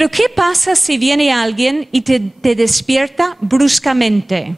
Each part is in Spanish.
Pero ¿qué pasa si viene alguien y te, despierta bruscamente?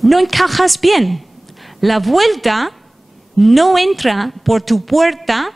No encajas bien. La vuelta no entra por tu puerta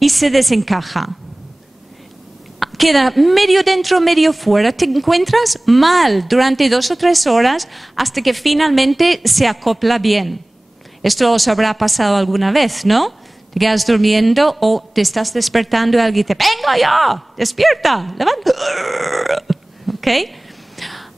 y se desencaja. Queda medio dentro, medio fuera. Te encuentras mal durante dos o tres horas hasta que finalmente se acopla bien. Esto os habrá pasado alguna vez, ¿no? Te quedas durmiendo o te estás despertando y alguien dice, venga ya, despierta, levanta. ¿Ok?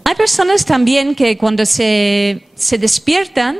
Hay personas también que cuando se, se despiertan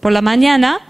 por la mañana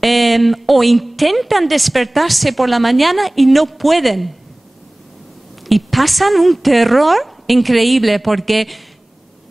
em, o intentan despertarse por la mañana y no pueden. Y pasan un terror increíble porque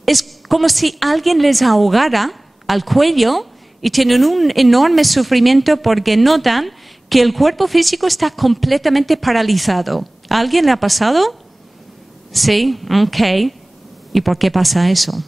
es como si alguien les ahogara al cuello y tienen un enorme sufrimiento porque notan que el cuerpo físico está completamente paralizado. ¿A alguien le ha pasado? Sí, ok. ¿Y por qué pasa eso?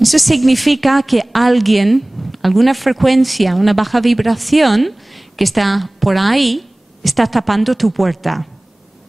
Eso significa que alguien, alguna frecuencia, una baja vibración que está por ahí, está tapando tu puerta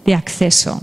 de acceso.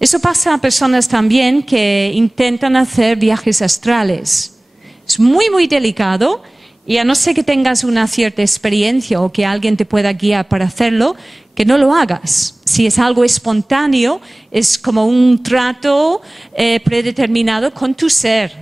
Eso pasa a personas también que intentan hacer viajes astrales. Es muy, muy delicado y a no ser que tengas una cierta experiencia o que alguien te pueda guiar para hacerlo, que no lo hagas. Si es algo espontáneo, es como un trato eh, predeterminado con tu ser.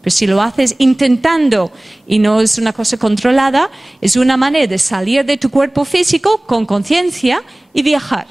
Pero si lo haces intentando y no es una cosa controlada, es una manera de salir de tu cuerpo físico con conciencia y viajar.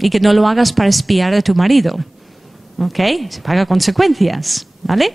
Y que no lo hagas para espiar a tu marido. ¿Ok? Se paga consecuencias. ¿Vale?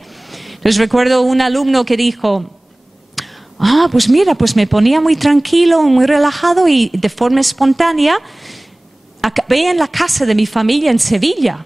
Entonces recuerdo un alumno que dijo, ah, pues mira, pues me ponía muy tranquilo, muy relajado y de forma espontánea acabé en la casa de mi familia en Sevilla.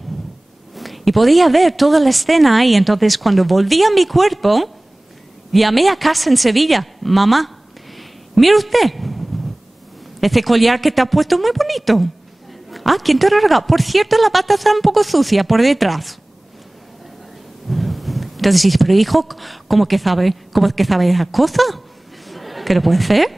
Y podía ver toda la escena ahí. Entonces, cuando volví a mi cuerpo, llamé a casa en Sevilla, mamá, mira usted, ese collar que te ha puesto muy bonito. Ah, ¿quién te lo regalado? Por cierto, la pata está un poco sucia por detrás. Entonces pero hijo, ¿cómo que sabe, cómo que sabe esa cosa? ¿Qué no puede ser?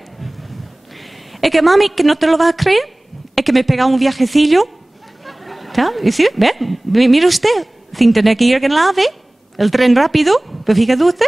Es que mami, que no te lo vas a creer, es que me he pegado un viajecillo. Y sí, ve, mire usted, sin tener que ir en la AVE, el tren rápido, pues fíjate usted,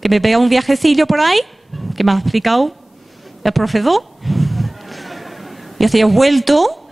que me he pegado un viajecillo por ahí, que me ha explicado el profesor. Y así he vuelto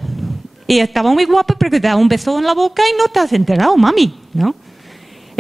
y estaba muy guapa, pero que te da un beso en la boca y no te has enterado, mami, ¿no?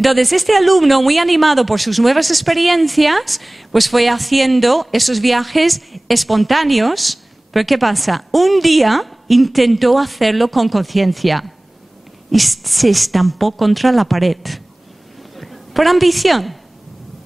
Entonces, este alumno, muy animado por sus nuevas experiencias, pues fue haciendo esos viajes espontáneos. Pero ¿qué pasa? Un día intentó hacerlo con conciencia y se estampó contra la pared. Por ambición.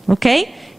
¿Ok?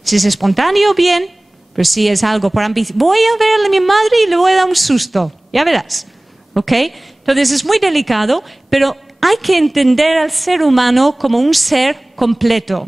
Si es espontáneo, bien. Pero si es algo por ambición, voy a ver a mi madre y le voy a dar un susto. Ya verás. ¿Ok? Entonces es muy delicado, pero hay que entender al ser humano como un ser completo.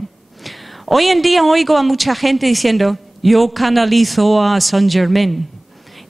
Hoy en día oigo a mucha gente diciendo, yo canalizo a Saint Germain,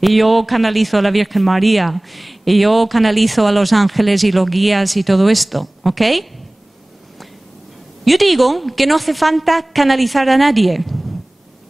y yo canalizo a la Virgen María, y yo canalizo a los ángeles y los guías y todo esto, ¿ok? Yo digo que no hace falta canalizar a nadie,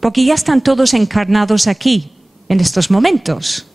porque ya están todos encarnados aquí, en estos momentos.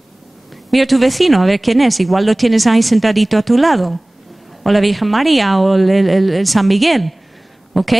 Mira a tu vecino, a ver quién es, igual lo tienes ahí sentadito a tu lado o la Virgen María o el, San Miguel. ¿Ok?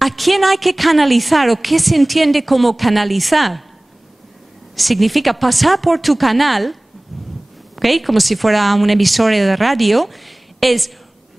¿A quién hay que canalizar o qué se entiende como canalizar? Significa pasar por tu canal, ¿ok? Como si fuera un emisor de radio, es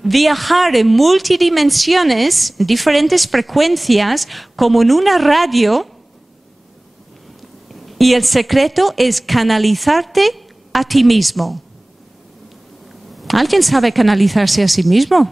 viajar en multidimensiones, diferentes frecuencias, como en una radio, y el secreto es canalizarte a ti mismo. ¿Alguien sabe canalizarse a sí mismo?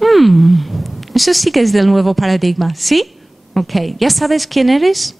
Hmm, eso sí que es del nuevo paradigma, ¿sí? Ok, ¿ya sabes quién eres?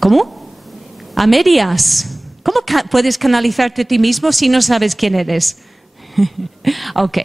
¿Cómo? A medias. ¿Cómo puedes canalizarte a ti mismo si no sabes quién eres? ok.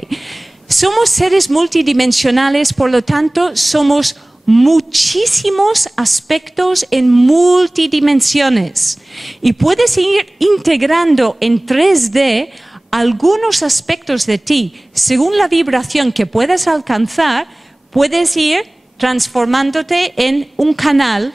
Somos seres multidimensionales, por lo tanto, somos muchísimos aspectos en multidimensiones y puedes ir integrando en 3D algunos aspectos de ti según la vibración que puedas alcanzar, puedes ir transformándote en un canal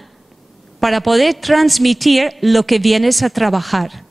para poder transmitir lo que vienes a trabajar.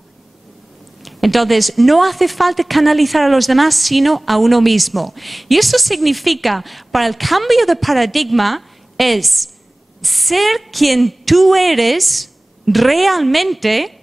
Entonces, no hace falta canalizar a los demás, sino a uno mismo. Y eso significa, para el cambio de paradigma, es ser quien tú eres realmente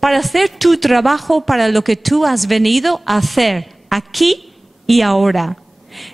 para hacer tu trabajo para lo que tú has venido a hacer aquí y ahora.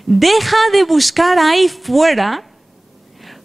Deja de buscar ahí fuera,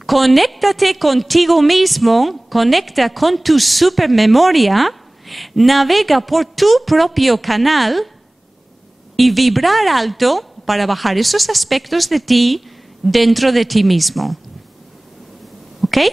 conéctate contigo mismo, conecta con tu supermemoria, navega por tu propio canal y vibrar alto para bajar esos aspectos de ti dentro de ti mismo. ¿Ok?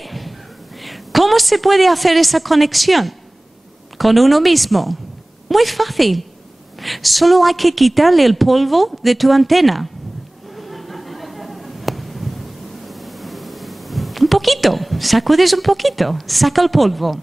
¿Cómo se puede hacer esa conexión con uno mismo? Muy fácil. Solo hay que quitarle el polvo de tu antena. Un poquito, sacudes un poquito, saca el polvo.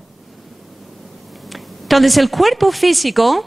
Entonces el cuerpo físico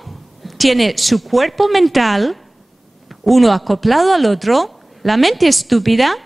tiene su cuerpo mental, uno acoplado al otro, la mente estúpida,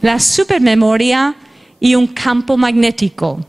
la supermemoria y un campo magnético.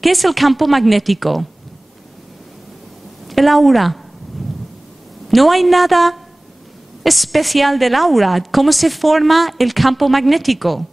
¿Qué es el campo magnético? El aura. No hay nada especial del aura. ¿Cómo se forma el campo magnético?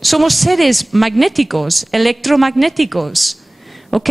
Somos seres magnéticos, electromagnéticos. ¿Ok?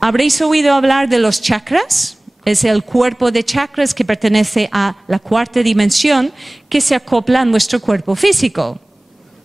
¿Habréis oído hablar de los chakras? Es el cuerpo de chakras que pertenece a la cuarta dimensión que se acopla a nuestro cuerpo físico.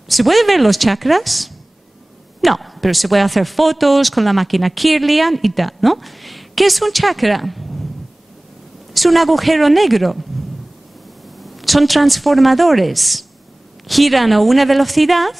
¿Se pueden ver los chakras? No, pero se puede hacer fotos con la máquina Kirlian y tal, ¿no? ¿Qué es un chakra? Es un agujero negro. Son transformadores. Giran a una velocidad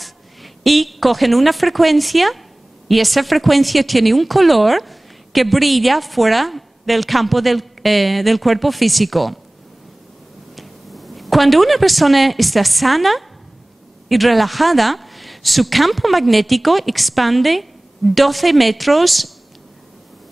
y cogen una frecuencia y esa frecuencia tiene un color que brilla fuera del campo del, eh, del cuerpo físico. Cuando una persona está sana y relajada, su campo magnético expande 12 metros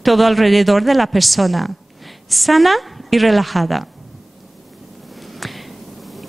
todo alrededor de la persona, sana y relajada.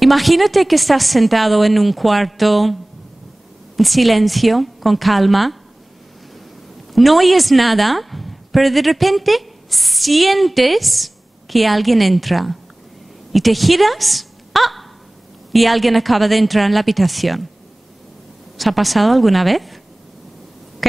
Imagínate que estás sentado en un cuarto, en silencio, con calma, no oyes nada, pero de repente sientes que alguien entra y te giras. Y alguien acaba de entrar en la habitación. ¿Os ha pasado alguna vez? ¿Ok?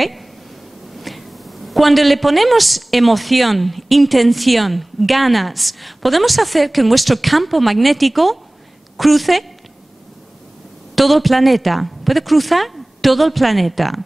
Cuando le ponemos emoción, intención, ganas, podemos hacer que nuestro campo magnético cruce todo el planeta. Puede cruzar todo el planeta.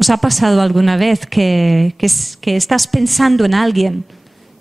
¿Os ha pasado alguna vez que, que, estás pensando en alguien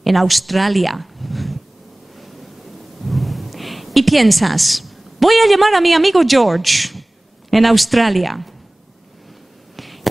en Australia y piensas, voy a llamar a mi amigo George en Australia.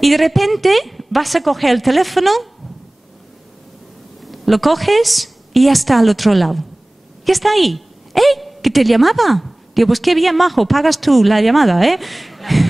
Y de repente vas a coger el teléfono, lo coges y ya está al otro lado. Ya está ahí. ¡Eh! ¿Que te llamaba? Digo, pues qué bien, majo, pagas tú la llamada, ¿eh?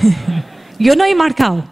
Yo no he marcado.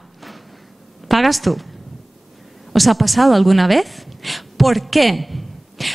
Pagas tú. ¿Os ha pasado alguna vez? ¿Por qué?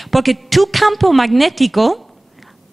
Porque tu campo magnético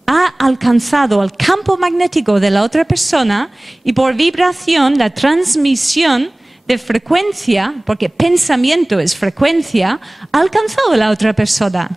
ha alcanzado el campo magnético de la otra persona y por vibración la transmisión de frecuencia, porque pensamiento es frecuencia, ha alcanzado la otra persona.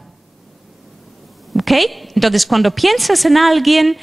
¿Ok? Entonces, cuando piensas en alguien,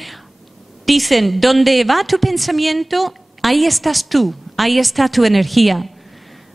dicen, ¿dónde va tu pensamiento? Ahí estás tú, ahí está tu energía.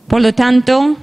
Por lo tanto,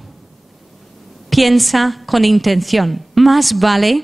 piensa con intención. Más vale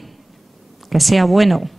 que sea bueno.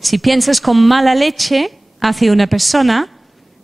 Si piensas con mala leche hacia una persona,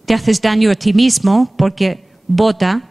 te haces daño a ti mismo porque bota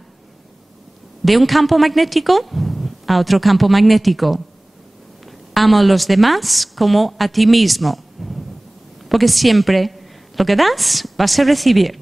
de un campo magnético a otro campo magnético. Ama a los demás como a ti mismo. Porque siempre lo que das vas a recibir.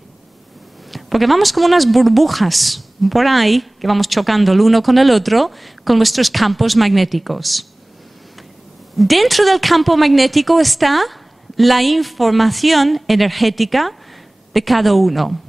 Porque vamos como unas burbujas por ahí que vamos chocando el uno con el otro con nuestros campos magnéticos. Dentro del campo magnético está la información energética de cada uno.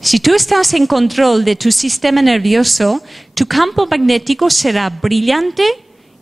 Si tú estás en control de tu sistema nervioso, tu campo magnético será brillante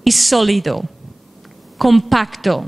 y sólido, compacto.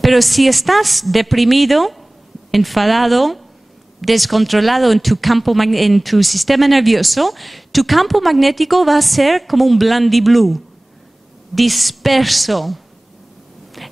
Pero si estás deprimido, enfadado, descontrolado en tu sistema nervioso, tu campo magnético va a ser como un blue, disperso,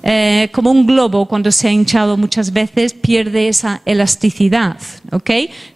eh, como un globo cuando se ha hinchado muchas veces pierde esa elasticidad, ¿ok?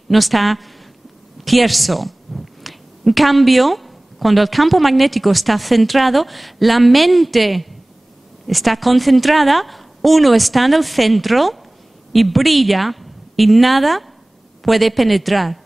No está tierso. En cambio, cuando el campo magnético está centrado, la mente está concentrada, uno está en el centro y brilla y nada puede penetrar.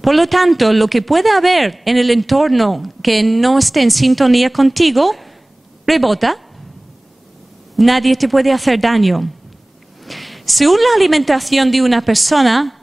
Por lo tanto, lo que puede haber en el entorno que no esté en sintonía contigo, rebota. Nadie te puede hacer daño. Según la alimentación de una persona,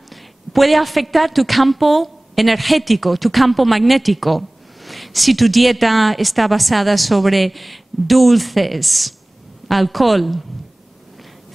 puede afectar tu campo energético, tu campo magnético. Si tu dieta está basada sobre dulces, alcohol,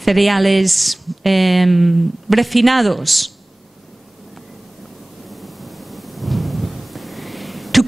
cereales em, refinados,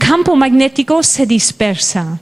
campo magnético se dispersa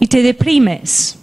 y te deprimes.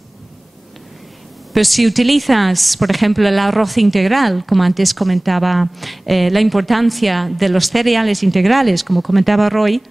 Pero si utilizas, por ejemplo, el arroz integral, como antes comentaba, eh, la importancia de los cereales integrales, como comentaba Roy,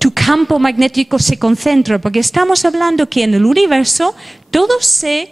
tu campo magnético se concentra, porque estamos hablando que en el universo todo se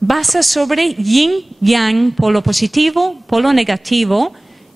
basa sobre yin, yang, polo positivo, polo negativo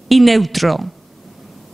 y neutro.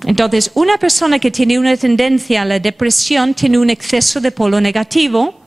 Entonces, una persona que tiene una tendencia a la depresión tiene un exceso de polo negativo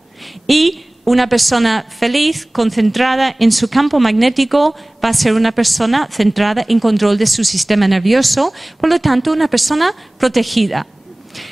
y una persona feliz, concentrada en su campo magnético, va a ser una persona centrada en control de su sistema nervioso, por lo tanto, una persona protegida.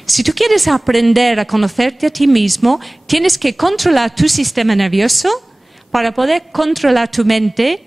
Si tú quieres aprender a conocerte a ti mismo, tienes que controlar tu sistema nervioso para poder controlar tu mente,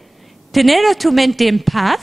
tener a tu mente en paz.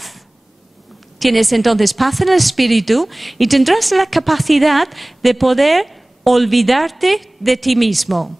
Tienes entonces paz en el espíritu y tendrás la capacidad de poder olvidarte de ti mismo.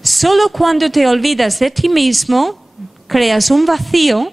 Solo cuando te olvidas de ti mismo, creas un vacío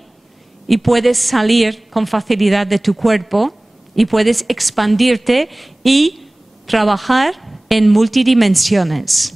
y puedes salir con facilidad de tu cuerpo y puedes expandirte y trabajar en multidimensiones.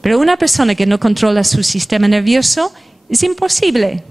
Pero una persona que no controla su sistema nervioso es imposible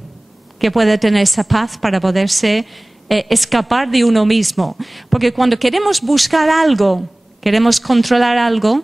que pueda tener esa paz para poderse eh, escapar de uno mismo. Porque cuando queremos buscar algo, queremos controlar algo,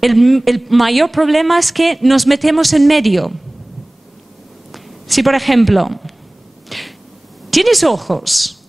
el, el mayor problema es que nos metemos en medio. Si, por ejemplo, tienes ojos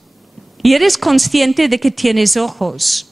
y eres consciente de que tienes ojos,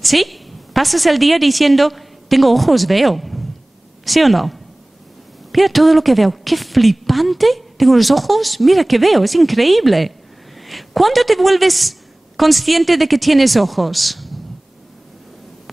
¿sí? Pasas el día diciendo, tengo ojos, veo. ¿Sí o no? Mira todo lo que veo. Qué flipante. Tengo los ojos. Mira que veo. Es increíble. ¿Cuándo te vuelves consciente de que tienes ojos?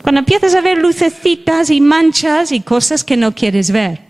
Cuando empiezas a ver lucecitas y manchas y cosas que no quieres ver.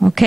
¿Ok?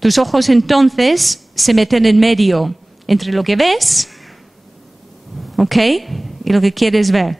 Tus ojos entonces se meten en medio entre lo que ves, ¿ok? Y lo que quieres ver.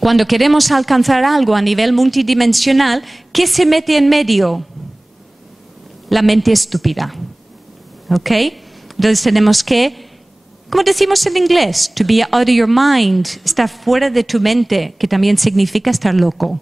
Cuando queremos alcanzar algo a nivel multidimensional, ¿qué se mete en medio? La mente estúpida. ¿Ok? Entonces tenemos que, como decimos en inglés, to be out of your mind, estar fuera de tu mente, que también significa estar loco.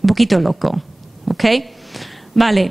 Un poquito loco. ¿Ok? Vale.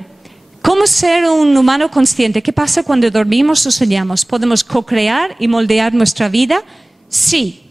¿Cómo ser un humano consciente? ¿Qué pasa cuando dormimos o soñamos? ¿Podemos co-crear y moldear nuestra vida? Sí,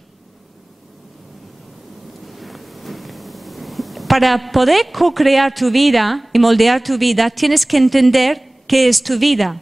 para poder co-crear tu vida y moldear tu vida, tienes que entender qué es tu vida.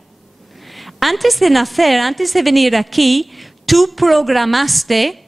Antes de nacer, antes de venir aquí, tú programaste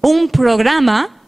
un programa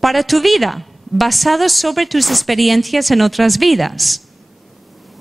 para tu vida, basado sobre tus experiencias en otras vidas.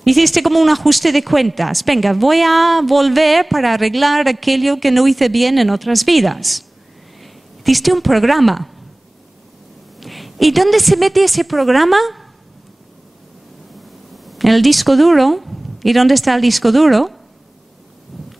Hiciste como un ajuste de cuentas. Venga, voy a volver para arreglar aquello que no hice bien en otras vidas. Hiciste un programa. ¿Y dónde se mete ese programa? En el disco duro. ¿Y dónde está el disco duro?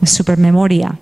La supermemoria.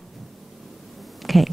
Okay.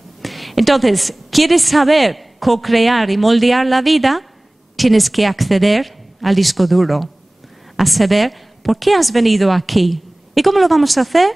Entonces, ¿quieres saber co-crear y moldear la vida? Tienes que acceder al disco duro, a saber por qué has venido aquí. ¿Y cómo lo vamos a hacer?